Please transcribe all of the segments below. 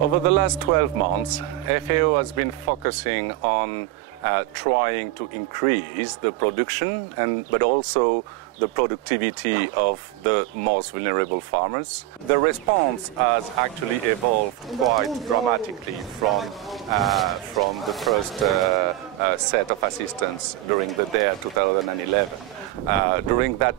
Over the last 12 months, FAO has been focusing on uh, trying to increase the production and but also the productivity of the most vulnerable farmers. The response has actually evolved quite dramatically from, from the first uh, uh, set of assistance during the Deyr 2011. Uh, during that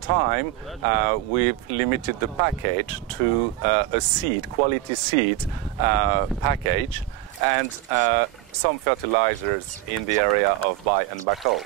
time, uh, we've limited the package to uh, a seed, quality seed uh, package, and uh, some fertilizers in the area of Bay and Bakool.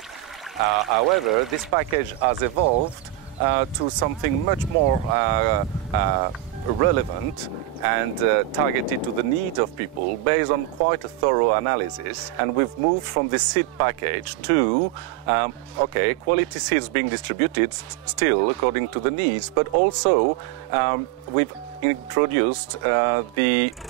Uh, however, this package has evolved uh, to something much more uh, uh, relevant and uh, targeted to the needs of people based on quite a thorough analysis. And we've moved from the seed package to, um, okay, quality seeds being distributed still according to the needs, but also um, we've introduced uh, the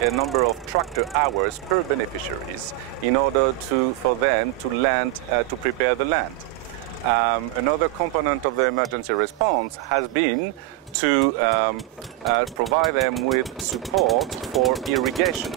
a number of tractor hours per beneficiaries in order to, for them to land, uh, to prepare the land. Um, another component of the emergency response has been to um, uh, provide them with support for irrigation,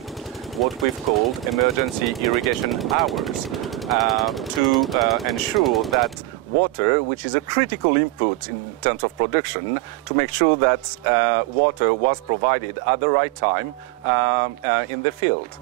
what we've called emergency irrigation hours, uh, to uh, ensure that water, which is a critical input in terms of production, to make sure that uh, water was provided at the right time um, uh, in the field.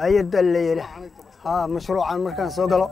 Hay'adda la yidhi haa mashruucan markaan soo galo.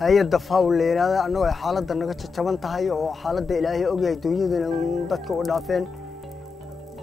Hay'adda faw la yidhaahda annagoo ay xaaladda naga jajaban tahay oo xaaladda ilaahay ogyahay duunyadana dadka u dhaafeen.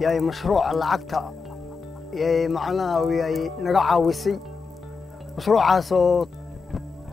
Yay mashruuca lacagta. Yay macnaha yay naga caawisay. Mashruucaasoo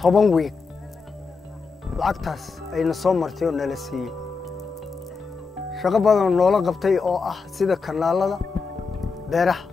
toban wiig. Lacagtaas ayna soo martay oo nala siiyey. Shaqo badan noola qabtay oo ah sida kanaalada beeraha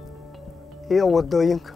iyo waddooyinka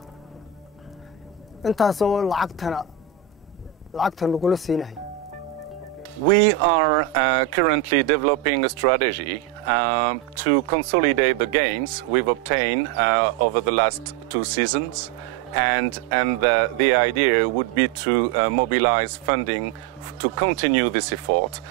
We are uh, currently developing a strategy um, to consolidate the gains we've obtained uh, over the last two seasons. And, and the, the idea would be to uh, mobilize funding to continue this effort,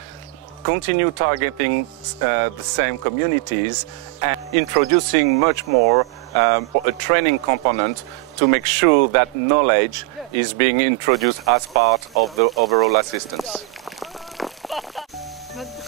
continue targeting uh, the same communities, and introducing much more um, a training component to make sure that knowledge is being introduced as part of the overall assistance.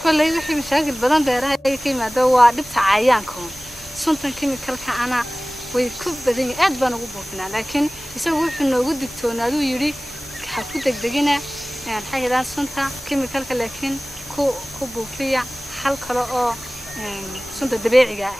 kolley wixii mashaakil badan beeraha ay ka yimaado waa dhibta cayayaanka un suntan kemikalka ana way ku badan yihiin aad baan ugu buufinaa laakiin isagu wuxuu noogu digtoonaaduu yidhi ha ku degdegina maxay yidhahaan sunta kemikalka laakiin ku buufiya hal kale oo sunta dabeeciga ah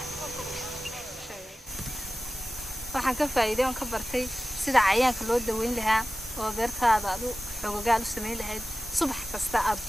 waxaan ka faa'iiday oon ka bartay sida cayayaanka loo daweyn lahaa oo beertaada aad u xoogogaal u samayn lahayd. Subax kasta aad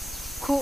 ku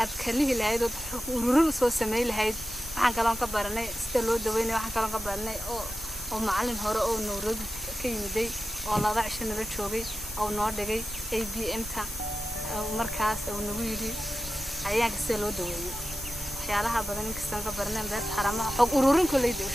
aad kalihi lahayd ood ururin u soo samayn lahayd. Waxaan kaloon ka baranay sida loo daweynaya waxaan kaloon ka baranay oo oo macalin hore oo nairobi ka yimiday oo laba cisho nala joogay oo noo dhigay a b m-ta. Markaas uu nagu yidhi cayayaanka sida loo daweeyo waxyaalaha badan inkastaan ka baranay beerta xaramaha xog ururin kolleyda u